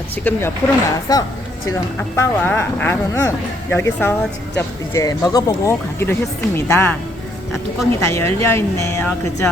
자, 지금 옆으로 나와서 지금 아빠와 아루는 여기서 직접 이제 먹어보고 가기로 했습니다. 자, 뚜껑이 다 열려 있네요. 그죠?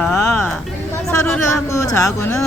서로하고 저하고는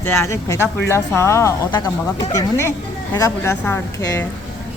이제 아직 배가 불러서 오다가 먹었기 때문에 배가 불러서 이렇게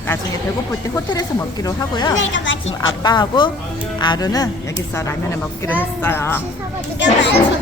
나중에 배고플 때 호텔에서 먹기로 하고요. 지금 아빠하고 아루는 여기서 라면을 먹기로 했어요.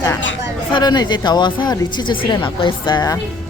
자, 서로는 이제 더워서 리치 주스를 먹고 있어요.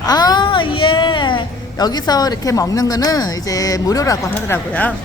아, 예. 여기서 이렇게 먹는 거는 이제 무료라고 하더라고요.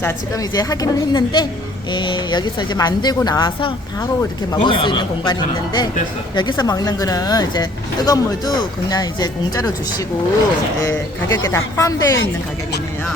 자, 지금 이제 하기는 했는데, 예, 여기서 이제 만들고 나와서 바로 이렇게 먹을 수 있는 공간이 있는데, 여기서 먹는 거는 이제 뜨거운 물도 그냥 이제 공짜로 주시고, 예, 가격에 다 포함되어 있는 가격이네요.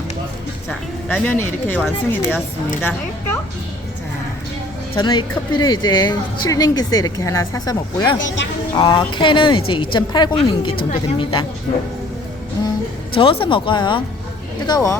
자, 라면이 이렇게 완성이 되었습니다. 자, 저는 이 커피를 이제 7링기스에 이렇게 하나 사서 먹고요. 어, 캔은 이제 2.80링기 정도 됩니다. 음, 저어서 먹어요. 뜨거워.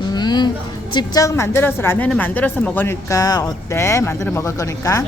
음, 직접 만들어서 라면을 만들어서 먹으니까 어때? 만들어 먹을 거니까.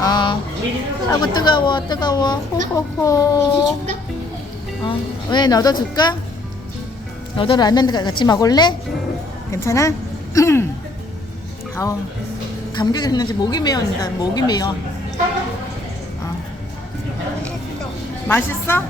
어, 아이고 뜨거워, 뜨거워. 호호호. 어, 왜 너도 줄까? 너도 라면 같이 먹을래? 괜찮아? 아우 감격이 했는지 목이 메어온다. 목이 메어. 어. 맛있어?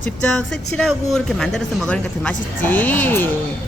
직접 색칠하고 이렇게 만들어서 먹으니까 더 맛있지.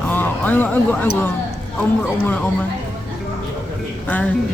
어, 아이고 아이고 아이고. 어물 어물 어물. 아유.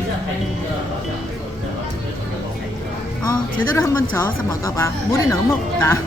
어, 제대로 한번 저어서 먹어봐. 물이 너무 없다.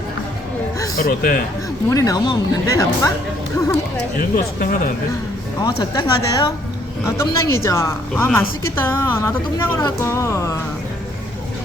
하루 어때? 물이 너무 없는데 아빠? 이 정도 식당하다는데? 어 적당하대요? 어, 똠양이죠? 아 똠양. 맛있겠다 나도 똠양으로 할걸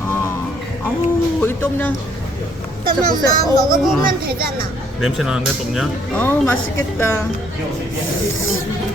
어, 어우 이 똠양 저 그러면 보세요. 나. 먹어보면 되잖아. 냄새 나는데 똠냐? 어우 맛있겠다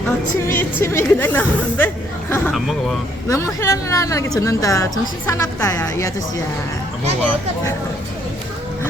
아 침이 침이 그냥 나오는데 안 먹어봐. 너무 헬란헬란하게 젓는다 정신 사납다 야, 이 아저씨야 안 먹어봐.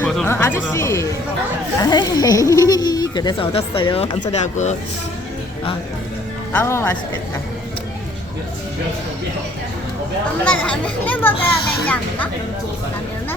어, 좀 아저씨 아이, 그래서 얻었어요 한 소리 하고 어. 아우 맛있겠다 엄마 라면을 먹어야 되지 않나? 라면은?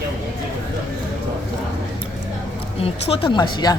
음, 추어탕 맛이야 야,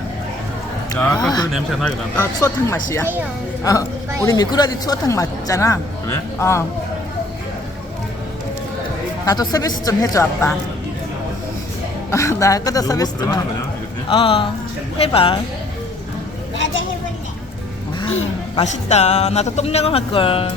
아까 그 냄새 나게 난다. 어, 추어탕 맛이야. 어, 우리 미꾸라지 추어탕 맛있잖아 그래? 어. 나도 서비스 좀 해줘 아빠 어, 나 아까도 서비스 좀? 이렇게? 어 해봐 나도 해볼래. 와, 맛있다 나도 똠양을 할걸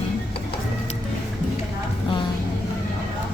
어.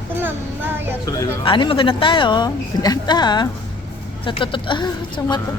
그러면 엄마 여기 소리 이거. 아니면 그냥 따요 그냥 따 저, 또, 또, 또, 아, 정말 또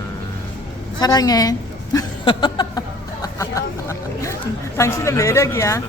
사랑해 당신의 매력이야.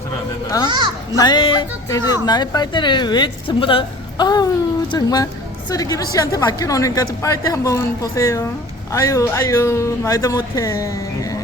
어? 나의 이제 나의 빨대를 왜 전부 다 아우 정말 쓰리김 씨한테 맡겨놓으니까 저 빨대 한번 보세요. 아유 아유 말도 뭐, 못해.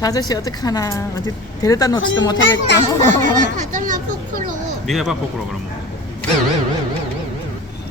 저 아저씨 어떡하나 어디 데려다 놓지도 못하겠고. 가잖아 포크로. 네가 해봐, 포크로 그러면.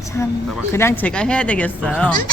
참 그냥 제가 해야 되겠어요. 안돼.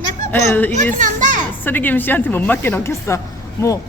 내 포크. 에휴, 이게 안 돼. 쓰리김 씨한테 못 맡겨놓겠어. 뭐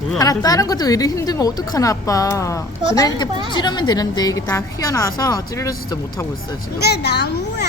왜안 하나 되지? 다른 것도 이리 힘들면 어떡하나 아빠. 더 그냥 이렇게 다른 거야. 푹 찌르면 되는데 이게 다 휘어나와서 찌르지도 못하고 있어 지금. 이게 나무야.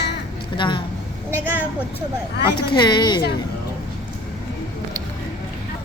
그냥 내가 고쳐봐요. 어떻게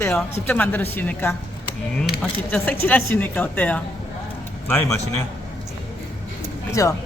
어때요? 직접 만들으시니까 음, 어, 직접 색칠하시니까 어때요? 나의 맛이네. 그죠?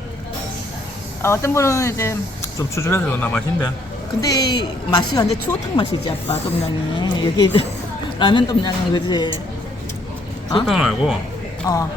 어, 어떤 분은 이제 좀 추출해서 나 맛인데. 근데 이 맛이 완전 추어탕 맛이지 아빠 똠양이 여기 이제 라면 똠양은 그지? 어? 출당 알고. 어내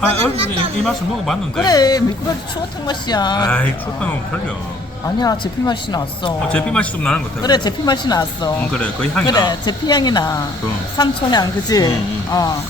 아, 어릴 때이 맛을 먹어봤는데. 그래 미꾸라지 추어탕 맛이야 아이, 출당하면 틀려. 아니야 제피 맛이 났어 어, 제피 맛이 좀 나는 것 같아. 그래 제피 맛이 났어 응, 그래. 거의 향이 그래 나. 제피 향이 나 그럼. 산초 향 그지? 응, 응. 어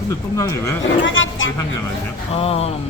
근데 똥장이 왜. 그 향기가 나지? 어,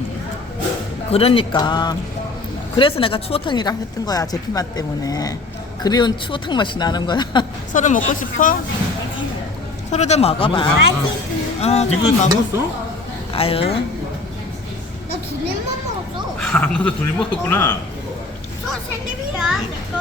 그러니까. 그래서 내가 추어탕이라 했던 거야, 제피 맛 때문에. 그리운 추어탕 맛이 나는 거야. 서로 먹고 싶어? 서로도 먹어봐. 먹어봐. 어, 이거 조금 먹어. 먹었어? 아유. 나 두 입만 먹었어. 아, 너도 둘이 먹었구나. 저세 입이야. 내 거.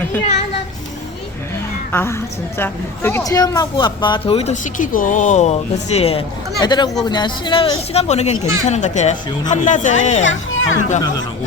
아니야 나두 입이야. 아 진짜 여기 체험하고 아빠 더위도 식히고 그치 애들하고 그냥 시간, 시간 보내기엔 괜찮은 것 같아 시원하고. 한낮에 그러니까. 응,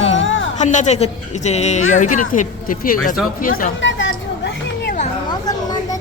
한낮에 그 이제 열기를 대, 대피해가지고 맛있어? 피해서 나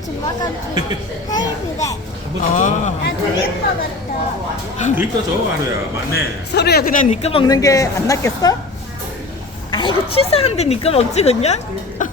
저거 안 먹었는데 아. 나 되게 먹었 다. 더 줘, 아루야. 맞네. 서루야 그냥 니꺼 먹는 게 안 낫겠어? 아이고 치사한데 니꺼 먹지 그냥?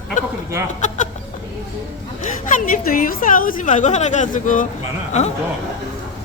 아빠 거 누가? 한입 두 입 사오지 말고 하나 가지고 많아. 어? 한번 줘.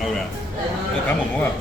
아루야. 이거 다못 먹어.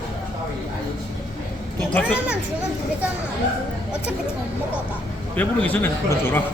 또 가서 하나만 주면 되잖아. 어차피 더 먹어봐. 배부르기 전에 한번 줘라.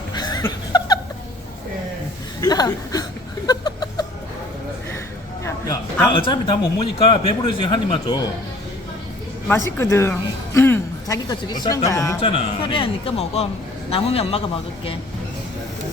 야, 다 어차피 다 못 먹으니까 배부르지 한 입만 줘. 맛있거든 자기 거 주기 싫은 어차피 다못 거야 먹잖아. 서루야 니꺼 먹어 남으면 엄마가 먹을게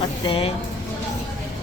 어때?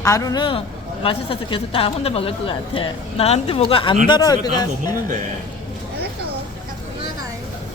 아루는 맛있어서 계속 다 혼자 먹을 것 같아 나한테 뭐가 안 달아 아니, 지가 다못 먹는데.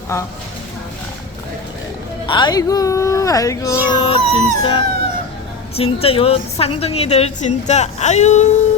나. 어. 아이고 아이고 진짜 진짜 요 쌍둥이들 진짜 아유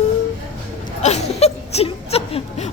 진짜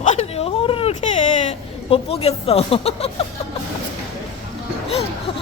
빨리 호루룩 해 못 보겠어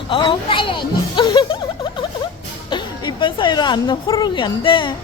어. 이빨 사이로 앉는 호루룩이 안돼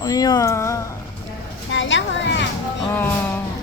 어이야 날려보라. 어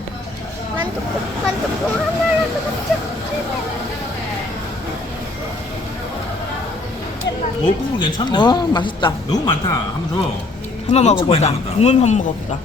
만두국, 만두국 하나라도 먹자. 오, 국물 괜찮네. 어, 맛있다 너무 많다. 한번 줘. 한번 엄청 먹어보자. 국물 한번 먹어보자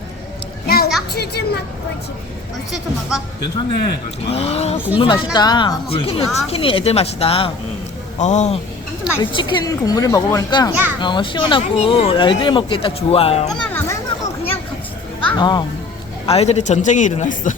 치즈 먹고 싶어. 어, 치즈 먹어? 괜찮네, 깔끔하게. 아, 국물 맛있다 치킨이. 치킨이 애들 맛이다 응. 어 엄청 이 맛있어. 치킨 국물을 먹어보니까 야. 어, 시원하고 애들 먹기에 딱 좋아요. 라면하고 그냥 같이? 어, 아이들이 전쟁이 일어났어.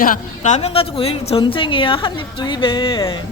야 라면 가지고 왜 전쟁이야 한 입 두 입에.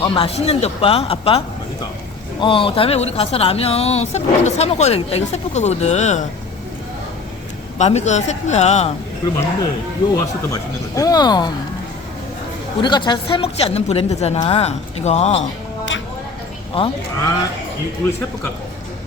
어 맛있는데 오빠 아빠? 맛있다. 어 다음에 우리 가서 라면 세포도 사 먹어야 되겠다. 이거 세포 거거든. 마미 거 세포야. 그래, 맛있는데, 요 왔을 때 맛있는 것 같아. 어. 우리가 잘 사 먹지 않는 브랜드잖아. 이거. 어? 아, 이, 우리 세포가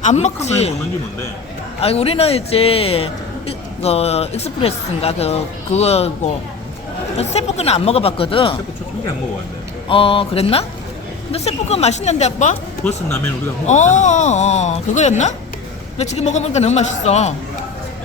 안 많이 먹지. 먹는지 뭔데? 아 우리는 이제 이- 그 익스프레스인가 그 그거고 세포크는 안 먹어봤거든. 세포 초통기 안 먹어봤는데. 어 그랬나? 근데 세포크 맛있는데 아빠? 버섯 라면 우리가 어, 먹었잖아. 어, 어 그거였나? 근데 지금 먹어보니까 너무 맛있어.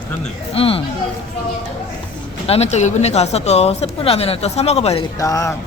괜찮네. 응. 라면 또 이번에 가서 또 세포 라면을 또 사 먹어봐야 되겠다.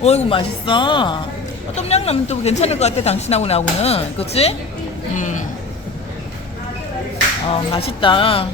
어이구 맛있어. 어, 똠양라면 또 괜찮을 것 같아 당신하고 나하고는, 그렇지? 음. 어 맛있다.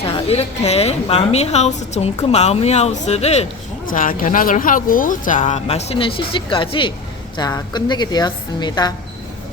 자 이렇게 마미하우스 종크 마미하우스를 자 견학을 하고 자 맛있는 시식까지 자 끝내게 되었습니다.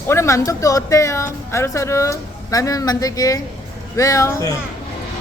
오늘 만족도 어때요? 아루사루 라면 만들기 왜요? 네.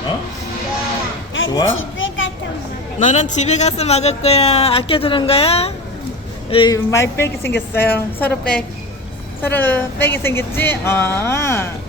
어? 나는 좋아? 집에 가서 먹어. 너는 집에 가서 먹을 거야? 아껴두는 거야? 에이, 많이 빼기 생겼어요. 서로 백. 서로 빼기 생겼지? 어.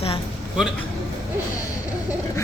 자. 그래.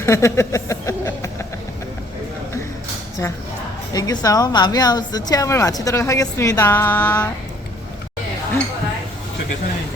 자, 여기서 마미하우스 체험을 마치도록 하겠습니다.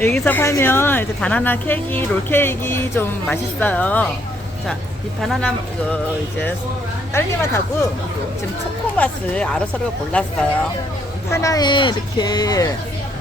여기서 팔면 이제 바나나 케이크, 롤 케이크 좀 맛있어요. 자, 이 바나나 그 이제 딸기맛하고 지금 초코 맛을 아로사로가 골랐어요. 하나에 이렇게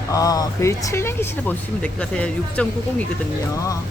어 거의 7랭기시를 보시면 될 것 같아요. 6.90이거든요.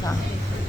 자,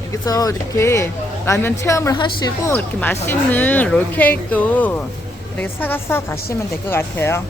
여기서 이렇게 라면 체험을 하시고 이렇게 맛있는 롤 케이크도 이렇게 사가서 가시면 될 것 같아요.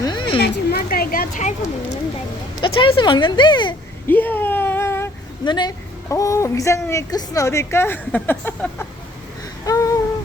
음. 나 주먹가 이거 차에서 먹는다. 이거. 나 차에서 먹는데 이야 너네 어 위장의 끝은 어딜까 어,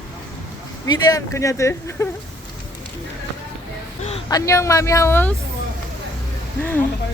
위대한 그녀들 안녕 마미 하우스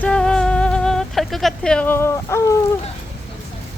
자 탈 것 같아요 아우.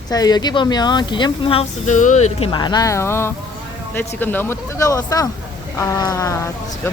자 여기 보면 기념품 하우스도 이렇게 많아요 근데 지금 너무 뜨거워서 아 지금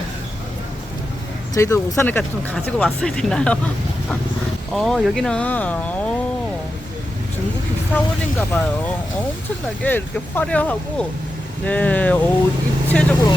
저희도 우산을 좀 가지고 왔어야 되나요? 어, 여기는, 어, 중국 식사원인가 봐요. 어, 엄청나게 이렇게 화려하고, 네, 어, 입체적으로.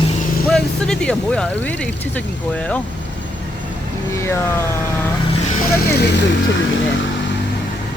뭐야, 이거 3D야, 뭐야? 왜 이래 입체적인 거예요? 이야. 호랑이님도 입체적이네.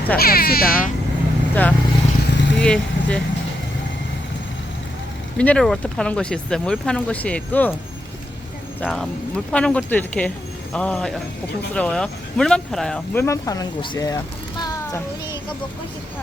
자, 갑시다. 자, 이게 이제 미네랄 워터 파는 곳이 있어요. 물 파는 곳이 있고, 자, 물 파는 것도 이렇게, 아, 야, 고풍스러워요. 물만 팔아요. 물만 파는 곳이에요. 엄마, 자. 우리 이거 먹고 싶어.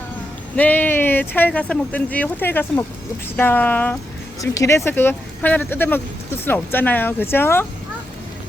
네, 차에 가서 먹든지 호텔 가서 먹읍시다. 지금 길에서 그거 하나를 뜯어 먹을 수는 없잖아요. 그죠?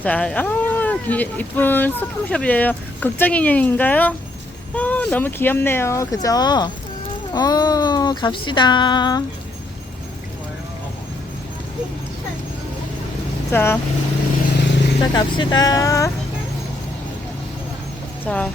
자, 아, 기- 이쁜 소품숍이에요. 극장 인형인가요? 어, 너무 귀엽네요. 그죠? 어, 갑시다. 자, 자, 갑시다. 자,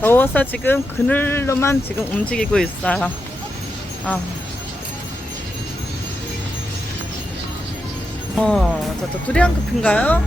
더워서 지금 그늘로만 지금 움직이고 있어요. 아. 어, 저, 저 두리안 커피인가요?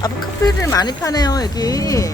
아, 뭐 커피를 많이 파네요, 여기.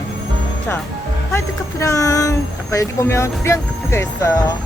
자, 화이트 커피랑, 아까 여기 보면 두리안 커피가 있어요.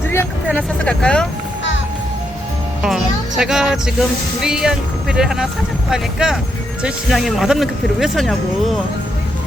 두리안 커피 하나 사서 갈까요? 아, 어, 제가 지금 두리안 커피를 하나 사자고 하니까 저희 신랑이 맛없는 커피를 왜 사냐고.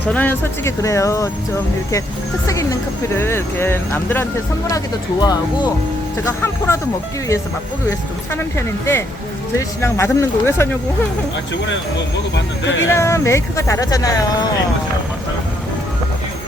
저는 솔직히 그래요. 좀 이렇게 특색 있는 커피를 이렇게 남들한테 선물하기도 좋아하고 제가 한 포라도 먹기 위해서 맛보기 위해서 좀 사는 편인데 저희 신랑 맛없는 거 왜 사냐고. 아 저번에 뭐 먹어봤는데 거기랑 메이크가 다르잖아요.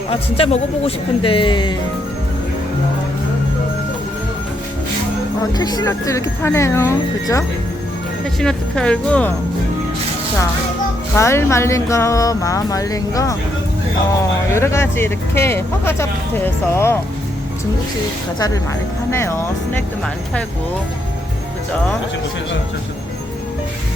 아 진짜 먹어보고 싶은데. 어, 캐시넛도 이렇게 파네요. 그죠? 캐시넛도 팔고, 자, 가을 말린 거, 마음 말린 거, 어, 여러 가지 이렇게 허가자부터 해서 중국식 과자를 많이 파네요. 스낵도 많이 팔고, 그죠?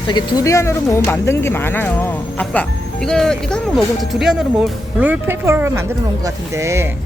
저기 두리안으로 뭐 만든 게 많아요. 아빠, 이거 이거 한번 먹어보자. 두리안으로 뭐 롤페이퍼를 만들어 놓은 것 같은데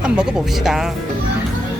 한번 먹어봅시다.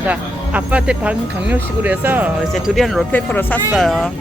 자, 아빠한테 방 강요식으로 해서 이제 두리안 롤페이퍼를 샀어요.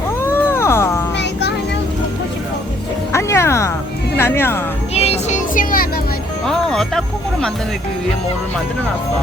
어, 나 이거 하나 먹고 싶어. 아니야, 이건 아니야. 이거 심심하다 말이야. 어, 땅콩으로 만드는 그 위에 뭐를 만들어 놨어.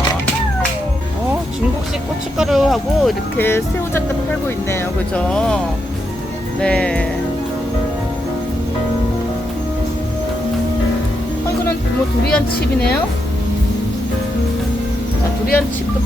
어, 중국식 고춧가루하고 이렇게 새우젓도 팔고 있네요. 그죠? 네. 어, 이거는 뭐 두리안 칩이네요?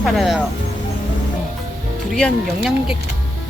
팔아요. 어, 두리안 영양객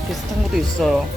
비슷한 것도 있어요.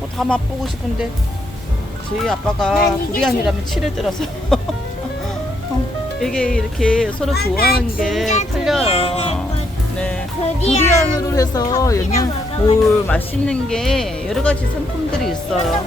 어, 다 맛보고 싶은데 저희 아빠가 난 이게 두리안이라면 치를 들어서 어, 이게 이렇게 서로 아, 좋아하는 나게 틀려요. 네. 두리안 두리안으로 해서 영양 뭘 맛있는 게 여러 가지 상품들이 있어요.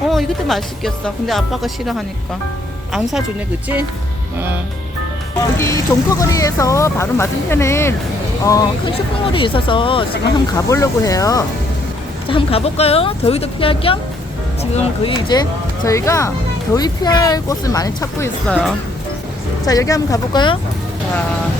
어, 이것도 맛있겠어. 근데 아빠가 싫어하니까 안 사주네, 그치? 응. 여기 종커거리에서 바로 맞은편에 어, 큰 쇼핑몰이 있어서 지금 한번 가보려고 해요. 자, 한번 가볼까요? 더위도 피할 겸? 지금 거의 이제 저희가 더위 피할 곳을 많이 찾고 있어요. 자, 여기 한번 가볼까요? 자,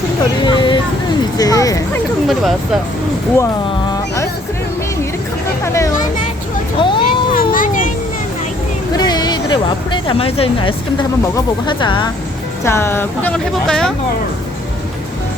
큰 더위는 이제 쇼핑몰이 왔어요. 우와, 아이스크림이 이렇게 큰거 하네요. 나 저쪽에 오. 담아져 있는 아이템. 그래 그래 와플에 담아져 있는 아이스크림도 한번 먹어보고 하자 자 구경을 해볼까요?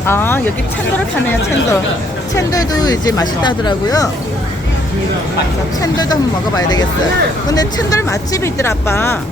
아 여기 챈돌을 파네요 챈돌 챈돌도 이제 맛있다 하더라고요. 자, 챈돌도 한번 먹어봐야 되겠어요. 근데 챈돌 맛집이 있더라 아빠.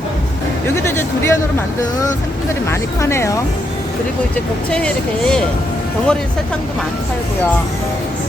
여기도 이제 두리안으로 만든 상품들이 많이 파네요. 그리고 이제 곱체에 이렇게 덩어리 설탕도 많이 팔고요.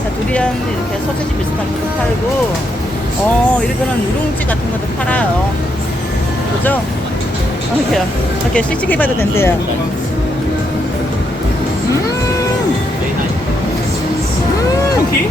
자, 두리안 이렇게 소세지 비슷한 것도 팔고. 어 이렇게는 누룽지 같은 것도 팔아요. 그죠? 이렇게 이렇게 씩씩 해봐도 된대요. 쿠키?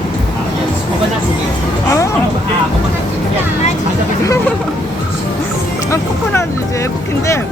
아, 아 코코넛 이제 쿠키인데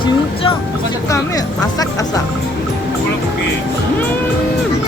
진짜 식감이 아삭아삭. 싶어.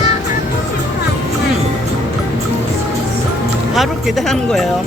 바로 기대하는 거예요.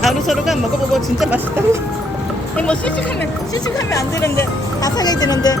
바로 서로가 먹어보고 진짜 맛있다고 아니, 뭐 시식하면 시식하면 안 되는데 다 사게 되는데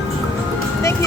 땡큐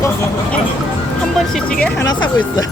또한 번 시식에 하나 사고 있어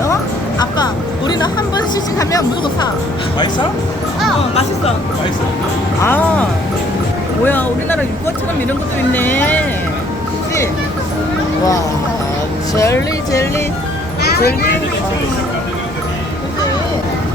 어? 아빠 우리는 한 번 시식하면 무조건 사 맛있어? 어, 맛있어 맛있어. 아, 뭐야, 우리나라 육과처럼 이런 것도 있네. 그치? 와, 젤리, 젤리, 젤리.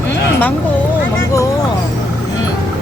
음, 망고, 망고.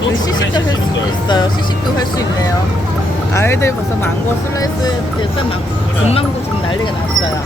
음. 우리 시식도 할 수 있어요. 시식도 할 수 있네요. 아이들 벌써 망고 슬라이스 돼서 망, 금망고 지금 난리가 났어요.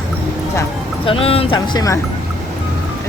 자, 저는 잠시만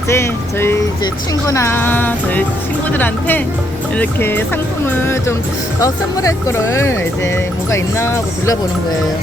이제 저희 이제 친구나 저희 친구들한테 이렇게 상품을 좀 어, 선물할 거를 이제 뭐가 있나 하고 둘러보는 거예요.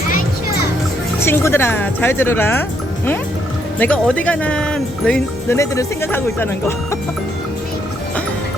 친구들아 잘 들어라. 응? 내가 어디 가나 너희, 너네들을 생각하고 있다는 거.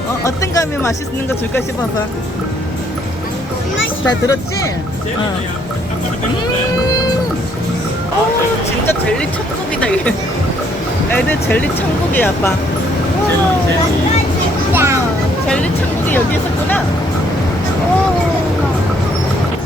어, 어떤 거 하면 맛있는 거 줄까 싶어서. 잘 들었지? 어. 음. 어, 진짜 젤리 천국이다 이게. 애들 젤리 천국이야 아빠. 와, 젤리 천국이 여기 있었구나.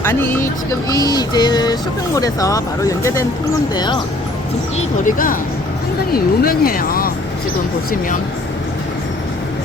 아니 지금 이 이제 쇼핑몰에서 바로 연계된 통로인데요. 지금 이 거리가 상당히 유명해요. 지금 보시면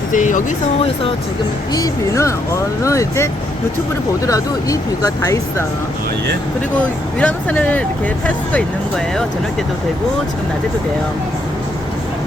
이제 여기서 해서 지금 이 뷰는 어느 이제 유튜브를 보더라도 이 뷰가 다 있어. 요아 예? 그리고 위람선을 이렇게 탈 수가 있는 거예요. 저녁 때도 되고 지금 낮에도 돼요.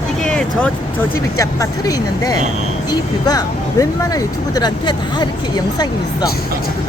이게 저, 저집 있지 아빠 틀에 있는데 어. 이 뷰가 웬만한 유튜브들한테 다 이렇게 영상이 있어.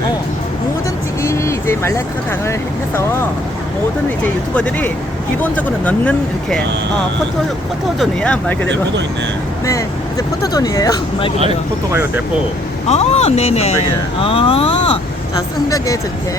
어, 모든 이 이제 말라카 강을 해서 모든 이제 유튜버들이 기본적으로 넣는 이렇게 어, 포토 포토존이야 말 그대로. 대포도 있네. 네, 이제 포토존이에요 말 그대로. 아니 포토가 이거 대포. 어, 네네. 성벽에. 아, 자, 성벽에 저렇게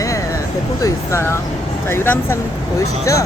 대포도 있어요. 자, 유람선 보이시죠? 아.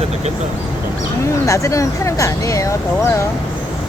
음, 낮에는 타는 거 아니에요. 더워요.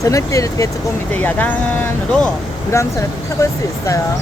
저녁 때 이렇게 조금 이제 야간으로 유람선을 타볼 수 있어요.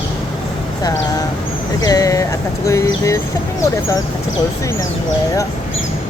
자, 이렇게 아까 저기 쇼핑몰에서 같이 볼 수 있는 거예요.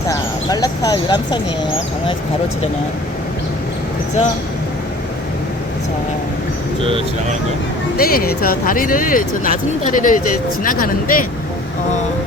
자, 말라카 유람선이에요. 강화에서 바로 지르는. 그죠? 자. 저 지나가는 거. 네, 저 다리를, 저 낮은 다리를 이제 지나가는데, 어,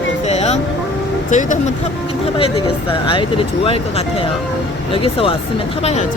보세요. 저희도 한번 타보긴 타봐야 되겠어요. 아이들이 좋아할 것 같아요. 여기서 왔으면 타봐야죠.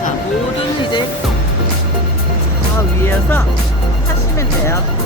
자, 모든 이제 저 위에서 타시면 돼요.